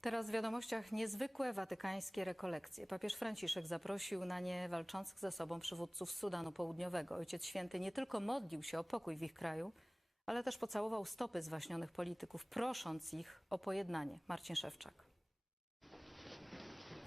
Teraz w wiadomościach niezwykłe watykańskie rekolekcje. Papież Franciszek zaprosił na nie walczących ze sobą przywódców Sudanu Południowego. Ojciec Święty nie tylko modlił się o pokój w ich kraju, ale też pocałował stopy zwaśnionych polityków, prosząc ich o pojednanie. Marcin Szewczak.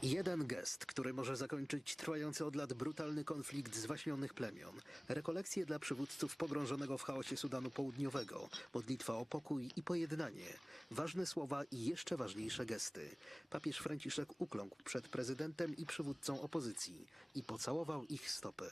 Jeden gest, który może zakończyć trwający od lat brutalny konflikt zwaśnionych plemion. Rekolekcje dla przywódców pogrążonego w chaosie Sudanu Południowego. Modlitwa o pokój i pojednanie. Ważne słowa i jeszcze ważniejsze gesty. Papież Franciszek ukląkł przed prezydentem i przywódcą opozycji i pocałował ich stopy.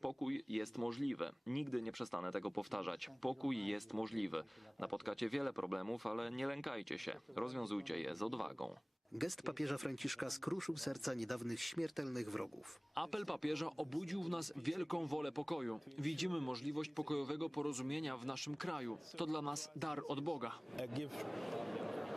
Pokój jest możliwy. Nigdy nie przestanę tego powtarzać. Pokój jest możliwy. Napotkacie wiele problemów, ale nie lękajcie się. Rozwiązujcie je z odwagą. Gest papieża Franciszka skruszył serca niedawnych śmiertelnych wrogów. Apel papieża obudził w nas wielką wolę pokoju. Widzimy możliwość pokojowego porozumienia w naszym kraju. To dla nas dar od Boga. a gift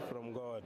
from God.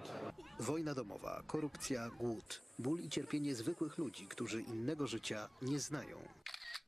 Wojna domowa, korupcja, głód, ból i cierpienie zwykłych ludzi, którzy innego życia nie znają.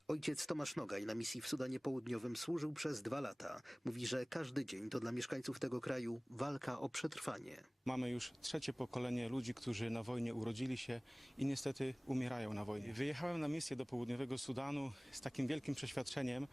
Ojciec Tomasz Nogaj na misji w Sudanie Południowym służył przez dwa lata. Mówi, że każdy dzień to dla mieszkańców tego kraju walka o przetrwanie. Mamy już trzecie pokolenie ludzi, którzy na wojnie urodzili się i niestety umierają na wojnie. Wyjechałem na misję do południowego Sudanu z takim wielkim przeświadczeniem,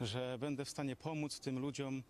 że będę w stanie pomóc tym ludziom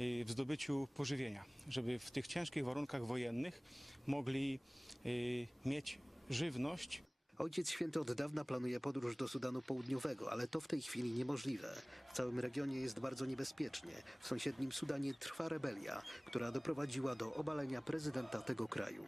y, w zdobyciu pożywienia, żeby w tych ciężkich warunkach wojennych mogli y, mieć żywność, Ojciec Święty od dawna planuje podróż do Sudanu Południowego, ale to w tej chwili niemożliwe. W całym regionie jest bardzo niebezpiecznie. W sąsiednim Sudanie trwa rebelia, która doprowadziła do obalenia prezydenta tego kraju.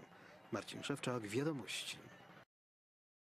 Marcin Szewczak, Wiadomości.